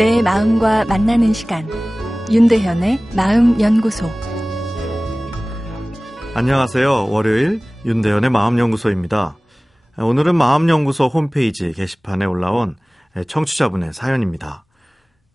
내 마음과 만나는 시간 윤대현의 마음연구소 안녕하세요. 월요일 윤대현의 마음연구소입니다. 오늘은 마음연구소 홈페이지 게시판에 올라온 청취자분의 사연입니다.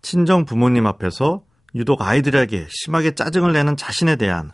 친정 부모님 앞에서 유독 아이들에게 심하게 짜증을 내는 자신에 대한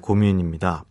고민입니다.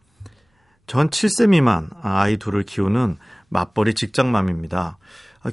전 7세 미만 아이 둘을 키우는 맞벌이 직장맘입니다.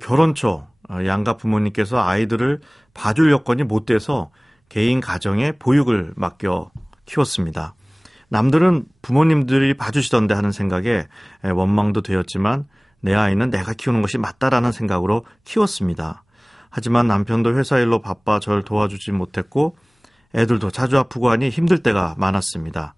결혼 초 양가 부모님께서 아이들을 봐줄 여건이 못 돼서 개인 가정에 보육을 맡겨 키웠습니다. 남들은 부모님들이 봐주시던데 하는 생각에 원망도 되었지만 내 아이는 내가 키우는 것이 맞다라는 생각으로 키웠습니다. 하지만 남편도 회사 일로 바빠 절 도와주지 못했고 애들도 자주 아프고 하니 힘들 때가 많았습니다.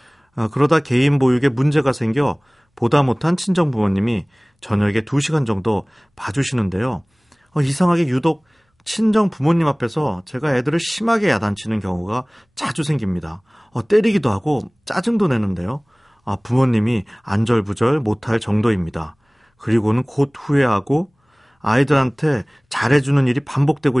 어, 그러다 개인 보육에 문제가 생겨 보다 못한 친정 부모님이 저녁에 2시간 정도 봐주시는데요. 어, 이상하게 유독 친정 부모님 앞에서 제가 애들을 심하게 야단치는 경우가 자주 생깁니다. 어, 때리기도 하고 짜증도 내는데요. 아, 부모님이 안절부절 못할 정도입니다. 그리고는 곧 후회하고 아이들한테 잘해주는 일이 반복되고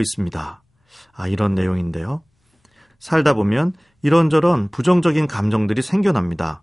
있습니다. 아, 이런 내용인데요. 살다 보면 이런저런 부정적인 감정들이 생겨납니다.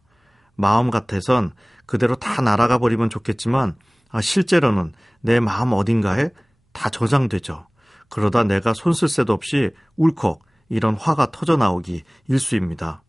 마음 같아선 그대로 다 날아가 버리면 좋겠지만 아, 실제로는 내 마음 어딘가에 다 저장되죠. 그러다 내가 손쓸 새도 없이 울컥 이런 화가 터져 나오기 일수입니다.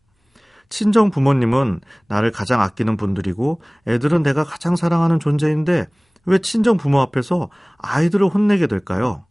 친정 부모님은 나를 가장 아끼는 분들이고 애들은 내가 가장 사랑하는 존재인데 왜 친정 부모 앞에서 아이들을 혼내게 될까요?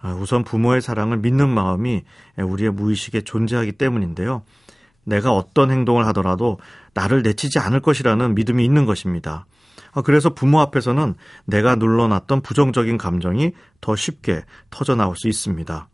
아, 우선 부모의 사랑을 믿는 마음이 우리의 무의식에 존재하기 때문인데요. 내가 어떤 행동을 하더라도 나를 내치지 않을 것이라는 믿음이 있는 것입니다. 아, 그래서 부모 앞에서는 내가 눌러놨던 부정적인 감정이 더 쉽게 터져나올 수 있습니다.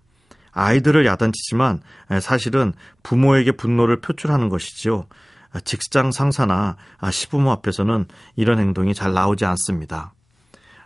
아이들을 야단치지만 사실은 부모에게 분노를 표출하는 것이지요. 아, 직장 상사나 시부모 앞에서는 이런 행동이 잘 나오지 않습니다.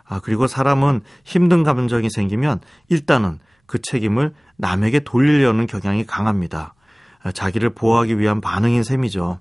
아, 그리고 사람은 힘든 감정이 생기면 일단은 그 책임을 남에게 돌리려는 경향이 강합니다. 아, 자기를 보호하기 위한 반응인 셈이죠.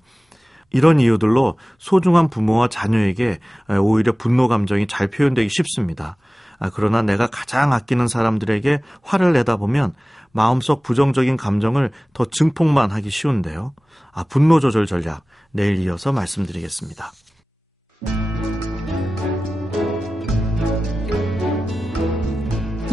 이런 이유들로 소중한 부모와 자녀에게 오히려 분노 감정이 잘 표현되기 쉽습니다. 아, 그러나 내가 가장 아끼는 사람들에게 화를 내다 보면 마음속 부정적인 감정을 더 증폭만 하기 쉬운데요. 아, 분노 조절 전략 내일 이어서 말씀드리겠습니다.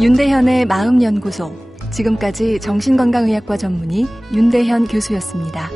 윤대현의 마음연구소. 지금까지 정신건강의학과 전문의 윤대현 교수였습니다.